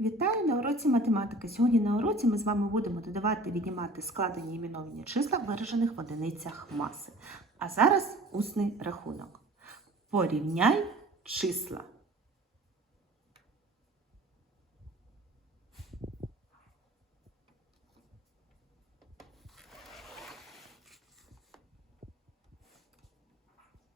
Вітаю на уроці математики. Сьогодні на уроці ми з вами будемо додавати, віднімати складені іменовані числа, виражених в одиницях маси. А зараз усний рахунок. Порівняй числа.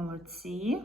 Молодці.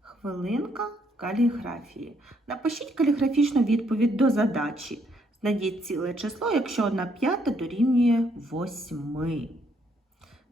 Хвилинка каліграфії. Напишіть каліграфічну відповідь до задачі. Знайдіть ціле число, якщо одна п'ята дорівнює 8.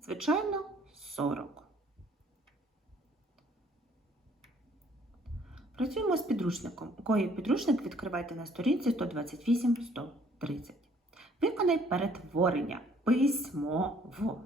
Звичайно, 40. Працюємо з підручником. Кого підручник, відкривайте на сторінці 128-130. Виконай перетворення письмово.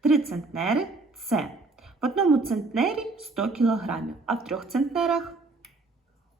3 центнери це в одному центнері 100 кг, а в трьох центнерах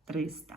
300.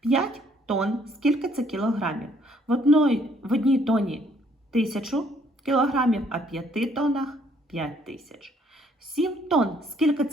5 тонн. Скільки це кілограмів? В одній, в одній тоні 1000 кілограмів, а в 5 тоннах 5000. 7 тонн. Скільки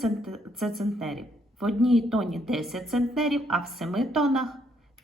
це центнерів? В одній тоні 10 центнерів, а в 7 тоннах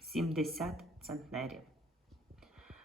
70 центнерів.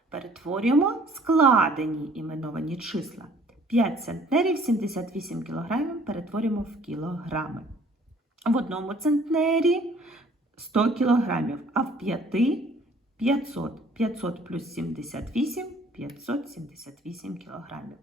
Перетворюємо складені іменовані числа. 5 центнерів 78 кілограмів перетворюємо в кілограми. В одному центнері 100 кілограмів, а в 5 500. 500 плюс 78 578 кілограмів.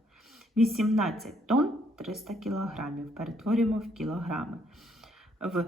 18 тонн 300 кілограмів. Перетворюємо в кілограми. В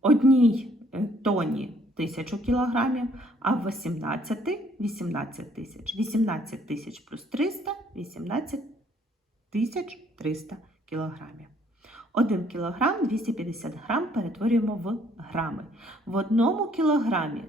одній е, тоні 1000 кілограмів, а в 18 18 тисяч. 18 тисяч плюс 300 18 тисяч 300 кілограмів. 1 кілограм 250 грам перетворюємо в грами. В одному кілограмі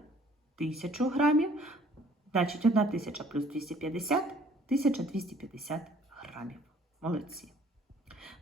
1000 грамів, значить 1 тисяча плюс 250 1250 грамів. Молодці.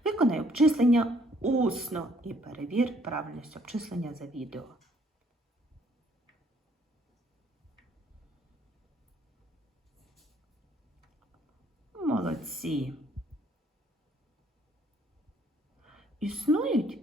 Виконай обчислення усно і перевір правильність обчислення за відео. Молодці. Існують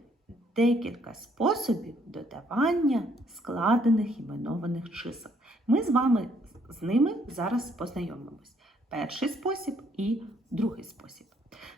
декілька способів додавання складених іменованих чисел. Ми з вами з ними зараз познайомимось. Перший спосіб і другий спосіб.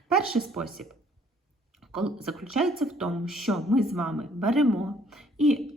Перший спосіб заключається в тому, що ми з вами беремо і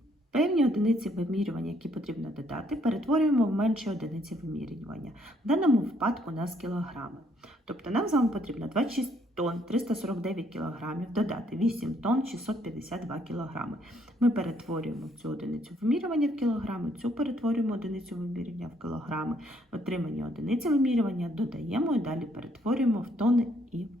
певні одиниці вимірювання, які потрібно додати, перетворюємо в менші одиниці вимірювання. В даному випадку у нас кілограми. Тобто нам з вами потрібно 26 тонн 349 кілограмів додати 8 тонн 652 кілограми. Ми перетворюємо цю одиницю вимірювання в кілограми, цю перетворюємо одиницю вимірювання в кілограми. Отримані одиниці вимірювання додаємо і далі перетворюємо в тонни і в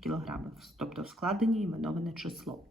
кілограми, тобто в складені іменоване число.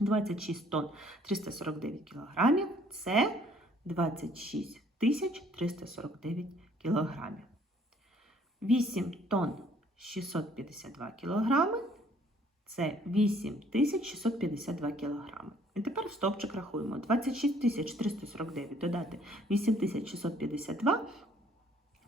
26 тонн 349 кілограмів це 26 тисяч 349 кілограмів. 8 тонн 652 кілограми це 8652 кілограми. І тепер стовпчик рахуємо. 26349 додати 8652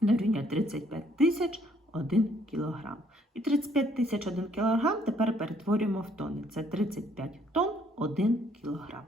дорівнює 35 тисяч 1 кілограм. І 35 тисяч 1 кілограм тепер перетворюємо в тонни. Це 35 тонн 1 кілограм.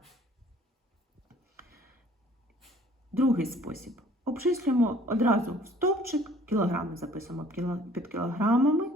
Другий спосіб. Обчислюємо одразу в стовпчик, кілограми записуємо під кілограмами,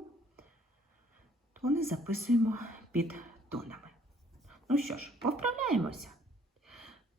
тони записуємо під тонами. Ну що ж, повправляємося.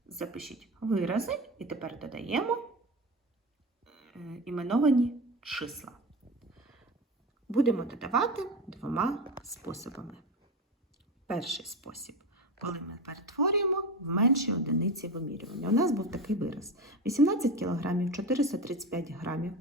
Запишіть вирази і тепер додаємо е, іменовані числа. Будемо додавати двома способами. Перший спосіб, коли ми перетворюємо в менші одиниці вимірювання. У нас був такий вираз: 18 кг 435 грамів,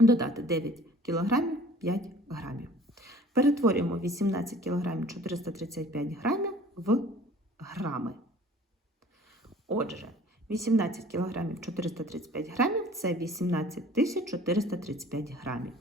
додати 9 кг 5 грамів. Перетворюємо 18 кг 435 грамів в грами. Отже, 18 кг 435 грамів це 18 435 грамів.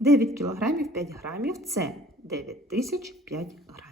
9 кг 5 грамів це 9005 грамів.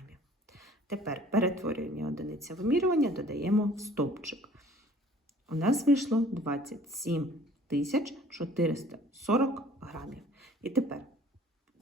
Тепер перетворюємо одиниці вимірювання, додаємо в стовпчик. У нас вийшло 27 440 грамів. І тепер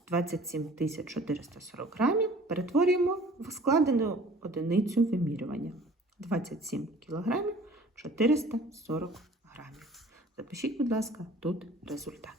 27 440 грамів перетворюємо в складену одиницю вимірювання. 27 кілограмів 440 грамів. Запишіть, будь ласка, тут результат.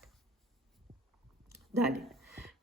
Далі.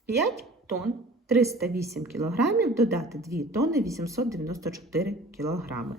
5 тонн 308 кілограмів додати 2 тонни 894 кілограми.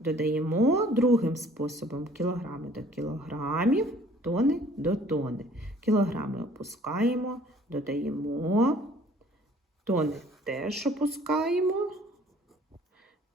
Додаємо другим способом кілограми до кілограмів, тони до тони. Кілограми опускаємо, додаємо, тони теж опускаємо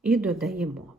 і додаємо.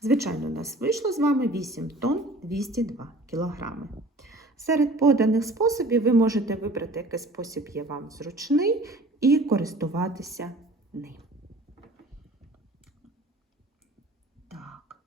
Звичайно, у нас вийшло з вами 8 тонн 202 кілограми. Серед поданих способів ви можете вибрати, який спосіб є вам зручний, і користуватися ним. Так.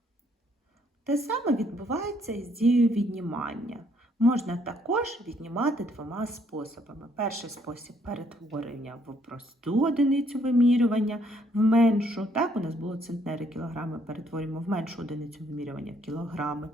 Те саме відбувається із дією віднімання. Можна також віднімати двома способами. Перший спосіб перетворення в просту одиницю вимірювання, в меншу. Так, у нас було центнери кілограми, перетворюємо в меншу одиницю вимірювання в кілограми.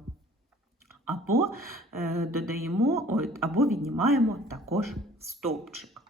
Або е, додаємо, або віднімаємо також стовпчик.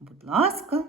Будь ласка,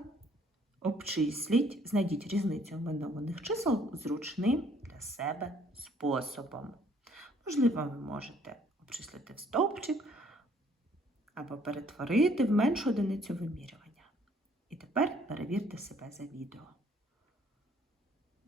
обчисліть, знайдіть різницю іменованих чисел зручним для себе способом. Можливо, ви можете обчислити в стовпчик або перетворити в меншу одиницю вимірювання. І тепер перевірте себе за відео.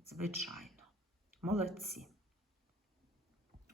Звичайно, молодці.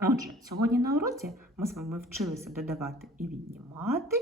Отже, сьогодні на уроці ми з вами вчилися додавати і віднімати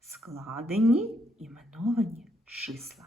складені іменовані числа.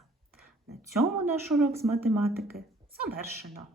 На цьому наш урок з математики завершено.